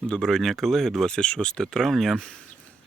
Доброго дня, колеги. 26 травня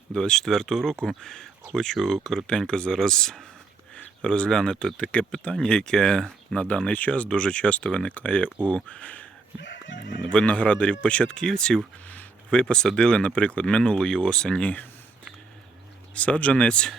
2024 року. Хочу коротенько зараз розглянути таке питання, яке на даний час дуже часто виникає у виноградарів-початківців. Ви посадили, наприклад, минулої осені саджанець,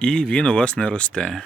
і він у вас не росте.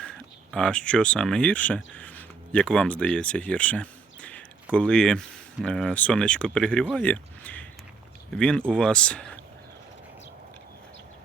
А що саме гірше, як вам здається гірше, коли сонечко пригріває, він у вас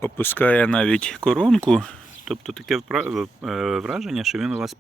опускає навіть коронку, тобто таке е, враження, що він у вас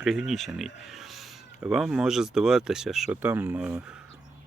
пригнічений. Вам може здаватися, що там е,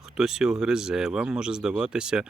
хтось його гризе, вам може здаватися,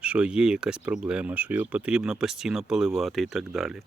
що є якась проблема, що його потрібно постійно поливати і так далі.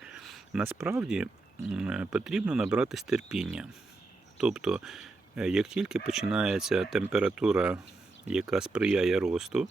Насправді потрібно набратись терпіння. Тобто, е, як тільки починається температура, яка сприяє росту,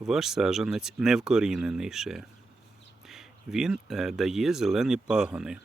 ваш саджанець не вкорінений ще. Він е, дає зелені пагони.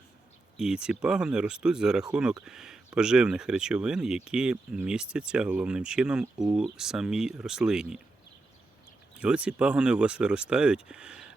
І ці пагони ростуть за рахунок поживних речовин, які містяться головним чином у самій рослині. І оці пагони у вас виростають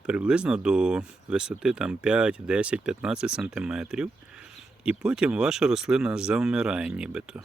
приблизно до висоти там, 5, 10, 15 см. І потім ваша рослина завмирає нібито.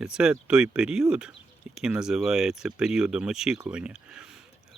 І це той період, який називається періодом очікування.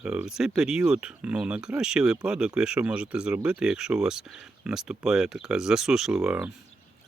Е, В цей період, ну, на кращий випадок, ви що можете зробити, якщо у вас наступає така засушлива,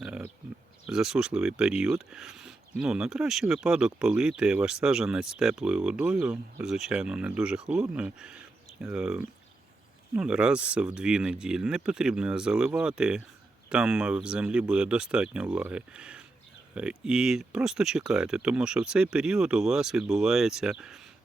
е, засушливий період, ну, на кращий випадок полийте ваш саджанець теплою водою, звичайно, не дуже холодною, е, ну, раз в дві неділі. Не потрібно заливати, там в землі буде достатньо влаги. Е, І просто чекайте, тому що в цей період у вас відбувається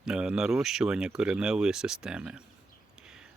е, нарощування кореневої системи.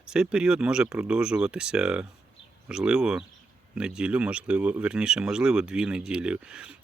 Цей період може продовжуватися, можливо, неділю, можливо, верніше, можливо, дві неділі,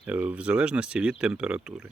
е, в залежності від температури.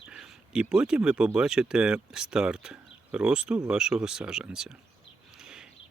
І потім ви побачите старт росту вашого саджанця.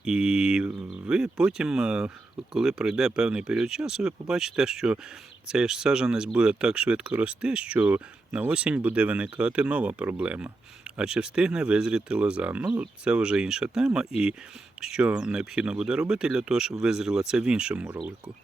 І ви потім, е, коли пройде певний період часу, ви побачите, що цей ж саджанець буде так швидко рости, що на осінь буде виникати нова проблема. А чи встигне визріти лоза? Ну, це вже інша тема, і що необхідно буде робити для того, щоб визріла це в іншому ролику.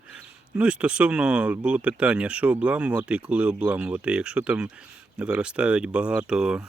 Ну і стосовно було питання, що обламувати і коли обламувати, якщо там виростають багато,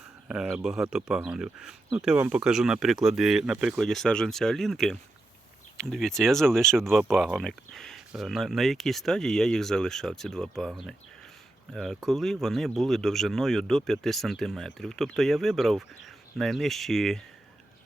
багато пагонів. Ну, от я вам покажу на прикладі, на прикладі саджанця Алінки. Дивіться, я залишив два пагони. Е, На, на якій стадії я їх залишав, ці два пагони? Е, Коли вони були довжиною до 5 см. Тобто я вибрав найнижчі,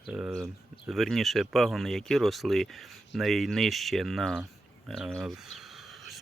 е, верніше, пагони, які росли найнижче на е,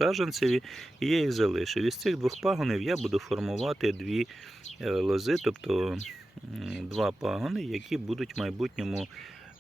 саджанцеві, і я їх залишив. Із цих двох пагонів я буду формувати дві е, лози, тобто два пагони, які будуть в майбутньому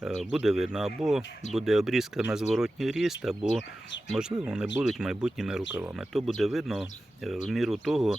е, буде видно, або буде обрізка на зворотній ріст, або, можливо, вони будуть майбутніми рукавами. То буде видно е, в міру того,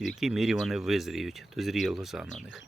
в якій мірі вони визріють, то зріє лоза на них.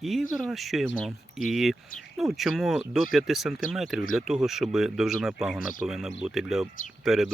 І вирощуємо. І ну, чому до 5 см? Для того, щоб довжина пагона повинна бути для перед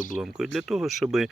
для того, щоб е,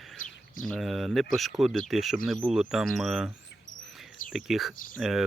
не пошкодити, щоб не було там е, таких е,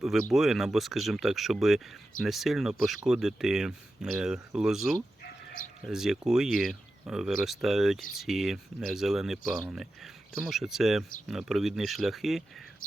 вибоїн, або, скажімо так, щоб не сильно пошкодити лозу, з якої виростають ці зелені пагони. Тому що це провідні шляхи,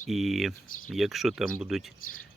і якщо там будуть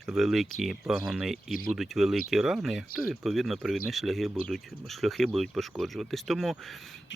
великі пагони і будуть великі рани, то відповідно провідні шляхи будуть, шляхи будуть пошкоджуватись. Тому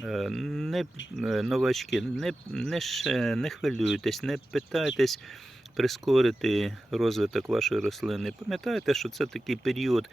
е, не, е, новачки, не, не, не хвилюйтесь, не питайтесь прискорити розвиток вашої рослини. Пам'ятайте, що це такий період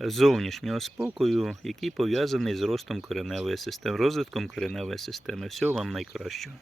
зовнішнього спокою, який пов'язаний з ростом кореневої системи, розвитком кореневої системи. Всього вам найкращого.